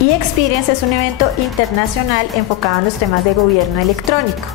Y Experience es un evento internacional enfocado en los temas de gobierno electrónico.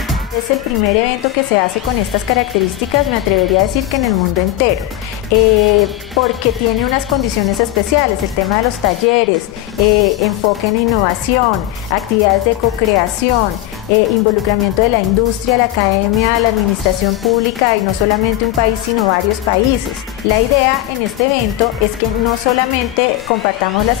Es el primer evento que se hace con estas características, me atrevería a decir que en el mundo entero. Eh, porque tiene unas condiciones especiales, el tema de los talleres, eh, enfoque en innovación, actividades de co-creación, eh, involucramiento de la industria, la academia, la administración pública y no solamente un país, sino varios países. La idea en este evento es que no solamente compartamos las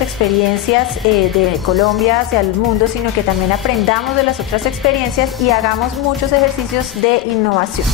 experiencias eh, de Colombia hacia el mundo, sino que también aprendamos de las otras experiencias y hagamos muchos ejercicios de innovación.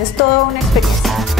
Es toda una experiencia.